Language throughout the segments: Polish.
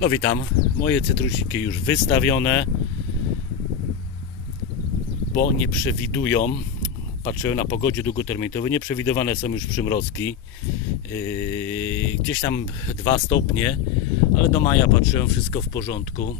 No witam, moje cytrusiki już wystawione, bo nie przewidują, patrzę na pogodzie długoterminowej, nie przewidywane są już przymrozki, yy, gdzieś tam 2 stopnie, ale do maja patrzyłem, wszystko w porządku.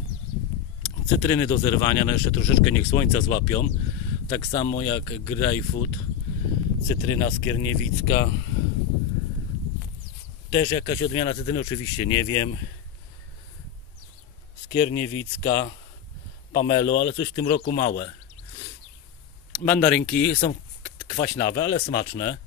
Cytryny do zerwania, no jeszcze troszeczkę niech słońca złapią, tak samo jak grejpfrut, cytryna skierniewicka, też jakaś odmiana cytryny, oczywiście nie wiem. Skierniewicka, Pamelo, ale coś w tym roku małe. Mandarynki są kwaśnawe, ale smaczne.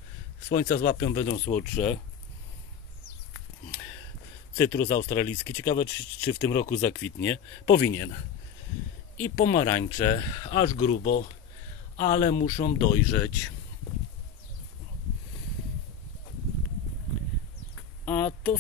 Słońca złapią, będą słodsze. Cytrus australijski. Ciekawe, czy, czy w tym roku zakwitnie. Powinien. I pomarańcze, aż grubo, ale muszą dojrzeć. A to,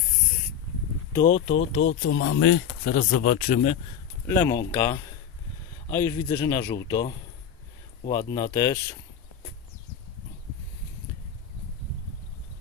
to, to, to, co mamy, zaraz zobaczymy. Lemonka. A już widzę, że na żółto. Ładna też.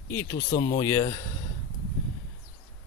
I tu są moje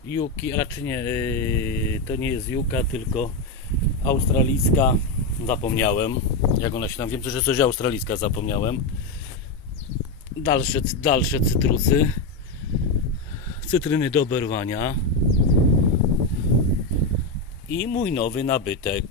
juki, raczej nie, yy, to nie jest juka, tylko australijska. Zapomniałem, jak ona się tam, wiem, że coś australijska zapomniałem. Dalsze, dalsze cytrusy cytryny do oberwania i mój nowy nabytek.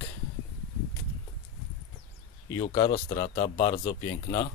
Juka Rostrata, bardzo piękna.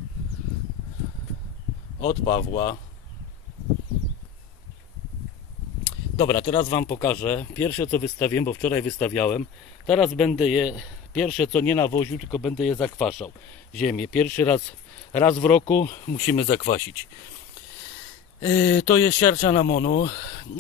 Od Pawła. Dobra, teraz Wam pokażę pierwsze co wystawiłem, bo wczoraj wystawiałem. Teraz będę je, pierwsze co nie nawoził, tylko będę je zakwaszał. Ziemię, pierwszy raz raz w roku musimy zakwasić To jest siarcza na monu.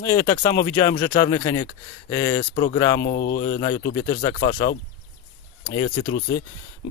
E, Tak samo widziałem, że Czarny Heniek e, z programu e, na YouTubie też zakwaszał e, cytrusy.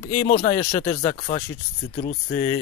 I można jeszcze też zakwasić cytrusy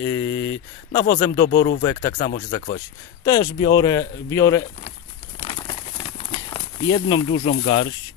e, nawozem do borówek, tak samo się zakwasi. Też biorę, biorę jedną dużą garść,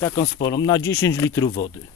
taką sporą, na 10 litrów wody.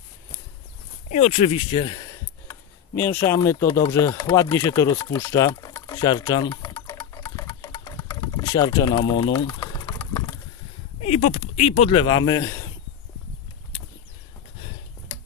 I oczywiście Mieszamy to dobrze, ładnie się to rozpuszcza. Siarczan. Siarczan amonu. I, po, I podlewamy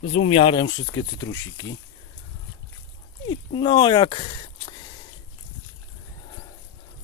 z umiarem wszystkie cytrusiki. I no jak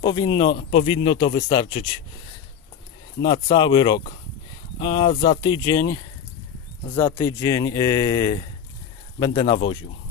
powinno, powinno to wystarczyć na cały rok. A za tydzień za tydzień yy, będę nawoził.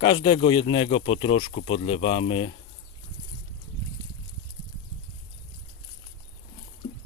Każdego jednego po troszku podlewamy.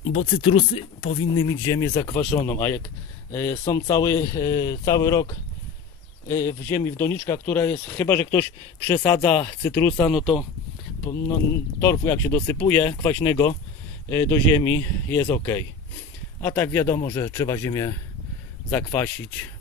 Bo cytrusy powinny mieć ziemię zakwaszoną, a jak e, są cały, e, cały rok e, w ziemi w doniczkach, która jest, chyba że ktoś przesadza cytrusa, no to no, torfu jak się dosypuje kwaśnego do ziemi jest ok. A tak wiadomo, że trzeba ziemię zakwasić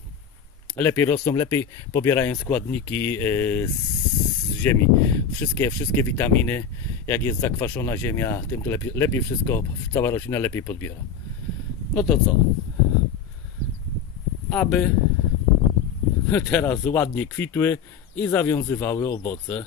lepiej rosną, lepiej pobierają składniki e, z ziemi. Wszystkie, wszystkie witaminy, jak jest zakwaszona ziemia, tym to lepiej, lepiej wszystko, cała roślina lepiej podbiera. No to co? Aby teraz ładnie kwitły i zawiązywały owoce.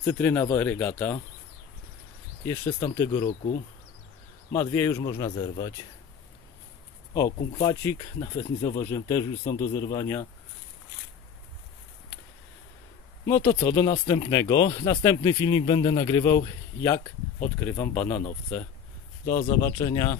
Cytryna variegata, jeszcze z tamtego roku. Ma dwie, już można zerwać. O, kumkwacik, nawet nie zauważyłem, też już są do zerwania. No to co, do następnego. Następny filmik będę nagrywał, jak odkrywam bananowce. Do zobaczenia.